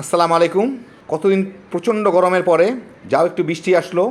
আসসালামু আলাইকুম। কতদিন প্রচণ্ড গরমের পরে যাও একটু বৃষ্টি আসলো,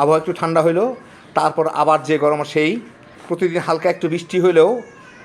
আবহাওয়া একটু ঠান্ডা হইল, তারপর আবার যে গরম সেই। প্রতিদিন হালকা একটু বৃষ্টি হলেও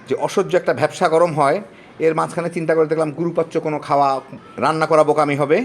যে অসহ্য একটা ভ্যাবসা গরম হয়, এর মাঝখানে চিন্তা করে দেখলাম গুরুপাচ্য কোনো খাওয়া রান্না করা বোকামি হবে।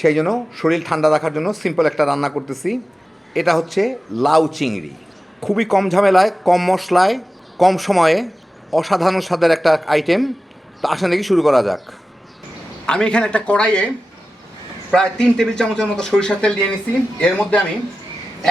সেই জন্য শরীর ঠান্ডা রাখার জন্য সিম্পল একটা রান্না করতেছি। এটা হচ্ছে লাউ চিংড়ি। খুবই কম ঝামেলায়, কম মশলায়, কম সময়ে অসাধারণ স্বাদের একটা আইটেম তো আসেন দেখি শুরু করা যাক। আমি এখানে একটা কড়াইয়ে প্রায় তিন টেবিল চামচের মতো সরিষার তেল দিয়ে নিছি। এর মধ্যে আমি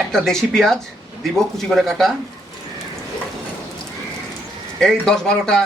একটা দেশি পেঁয়াজ দিব, কুচি করে কাটা। এই দশ বারোটা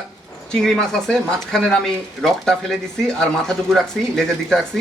চিংড়ি মাছ আছে, মাঝখানের আমি রকটা ফেলে দিছি আর মাথাটুকু রাখছি, লেজের দিকটা রাখছি।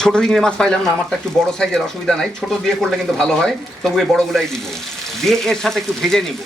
ছোট চিংড়ি মাছ পাইলাম না, আমারটা একটু বড় সাইজের, অসুবিধা নাই। ছোট দিয়ে করলে কিন্তু ভালো হয়, তবু এই বড়গুলাই দিব। দিয়ে এর সাথে একটু ভেজে নিব।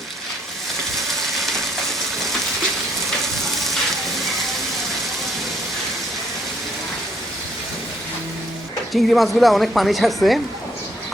চিংড়ি মাছগুলো অনেক পানি ছাড়ছে।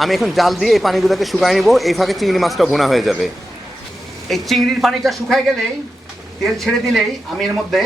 আমি এখন জাল দিয়ে এই পানিগুলোকে শুকাই নেব, এই ফাঁকে চিংড়ি মাছটা ভুনা হয়ে যাবে। এই চিংড়ির পানিটা শুকায় গেলেই, তেল ছেড়ে দিলেই আমি এর মধ্যে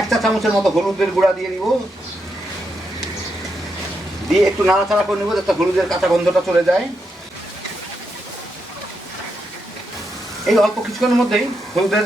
এক চা চামচের মতো হলুদের গুঁড়া দিয়ে দিব দিয়ে একটু নাড়াচাড়া করে নেব যাতে হলুদের কাঁচা গন্ধটা চলে যায়। এই অল্প কিছুক্ষণের মধ্যেই হলুদের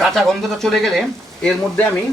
কাঁচা গন্ধটা চলে গেলে এর মধ্যে আমি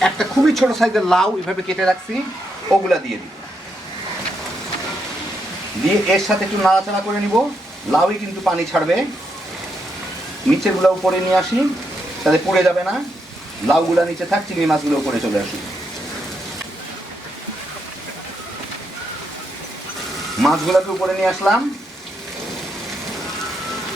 একটা খুবই ছোট সাইজের লাউ এভাবে কেটে রাখছি, ওগুলা দিয়ে দিব। দিয়ে এর সাথে একটু নাড়াচাড়া করে নিব। লাউই কিন্তু পানি ছাড়বে। নিচেরগুলো উপরে নিয়ে আসি, তাহলে পড়ে যাবে না। লাউগুলা নিচে থাক, চিংড়ি মাছগুলো উপরে চলে আসুক। মাছগুলোকে উপরে নিয়ে আসলাম।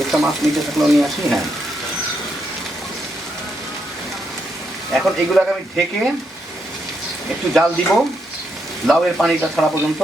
একটা মাছ নিচে থাকলেও নিয়ে আসি হ্যাঁ। এখন এগুলাকে আমি ঢেকে একটু জাল দিব। লাউয়ের পানিটা ছাড়া পর্যন্ত।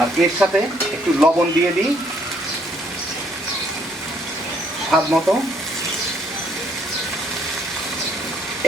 আর এর সাথে একটু লবণ দিয়ে দিই। স্বাদ মতো।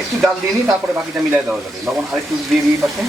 একটু জাল দিয়ে নিই, তারপরে বাকিটা মিলাই দেওয়া যাবে। লবণ আরেকটু দিয়ে দিই পাশে।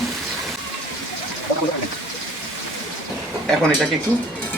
এখন এটাকে একটু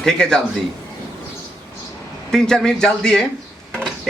ঢেকে জাল দিই। তিন চার মিনিট জাল দিয়ে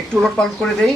একটু উলট পালট করে দেই।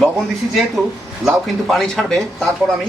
লবণ দিছি যেহেতু, লাউ কিন্তু পানি ছাড়বে, তারপর আমি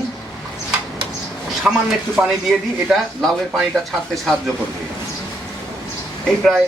সামান্য একটু পানি দিয়ে দিই, এটা লাউয়ের পানিটা ছাড়তে সাহায্য করবে। এই প্রায়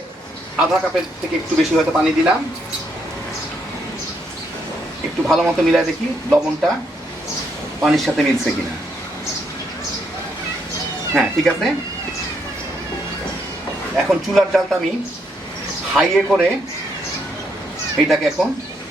আধা কাপের থেকে একটু বেশি হয়তো পানি দিলাম। একটু ভালো মতো মিলাই দেখি লবণটা পানির সাথে মিলছে কিনা। হ্যাঁ ঠিক আছে। এখন চুলার জালটা আমি হাইয়ে করে এটাকে এখন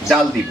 জাল দিব।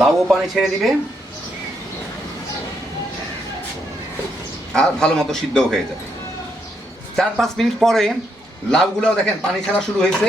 লাউও পানি ছেড়ে দিবে। আর ভালো মতো সিদ্ধও হয়ে যাবে। চার পাঁচ মিনিট পরে লাউগুলোও দেখেন পানি ছাড়া শুরু হয়েছে।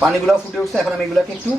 পানিগুলোও ফুটে উঠছে। এখন আমি এগুলোকে একটু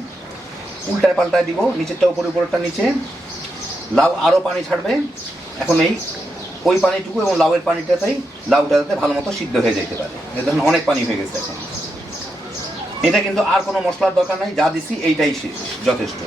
উল্টায় পাল্টায় দিব। নিচেরটা উপরে, উপরেরটা নিচে। লাউ আরও পানি ছাড়বে। এখন এই ওই পানিটুকু এবং লাউয়ের পানিটাতেই লাউটা যাতে ভালো মতো সিদ্ধ হয়ে যেতে পারে। এই দেখুন অনেক পানি হয়ে গেছে এখন। এটা কিন্তু আর কোনো মশলার দরকার নাই, যা দিছি এইটাই শেষ, যথেষ্ট।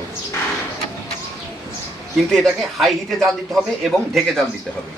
কিন্তু এটাকে হাই হিটে জাল দিতে হবে এবং ঢেকে জাল দিতে হবে।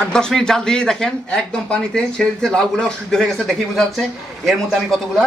আট দশ মিনিট জাল দিয়ে দেখেন, একদম পানিতে ছেড়ে দিতে লাউগুলোও সিদ্ধ হয়ে গেছে, দেখেই বোঝা যাচ্ছে। এর মধ্যে আমি কতগুলা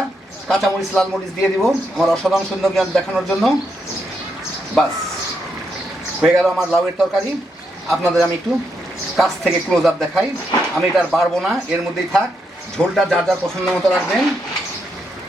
কাঁচামরিচ, লাল মরিচ দিয়ে দিব আমার অসাধারণ সুন্দর জ্ঞান দেখানোর জন্য। বাস, হয়ে গেল আমার লাউয়ের তরকারি। আপনাদের আমি একটু কাছ থেকে ক্লোজ আপ দেখাই। আমি এটা আর পারব না, এর মধ্যেই থাক। ঝোলটা যার যার পছন্দ মতো রাখবেন,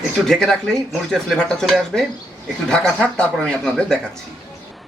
একটু ঢেকে রাখলেই মরিচের ফ্লেভারটা চলে আসবে। একটু ঢাকা থাক, তারপর আমি আপনাদের দেখাচ্ছি।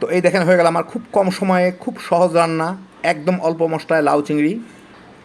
তো এই দেখেন, হয়ে গেল আমার খুব কম সময়ে খুব সহজ রান্না, একদম অল্প মশলায় লাউ চিংড়ি।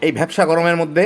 এই ভ্যাবসা গরমের মধ্যে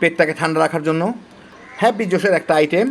পেটটাকে ঠান্ডা রাখার জন্য হ্যাপি জোশের একটা আইটেম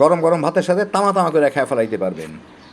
গরম গরম ভাতের সাথে তামা তামা করে খেয়ে ফেলাইতে পারবেন।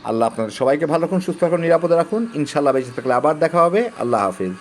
আল্লাহ আপনাদের সবাইকে ভালো রাখুন, সুস্থ রাখুন, নিরাপদে রাখুন। ইনশাল্লাহ বেঁচে থাকলে আবার দেখা হবে। আল্লাহ হাফিজ।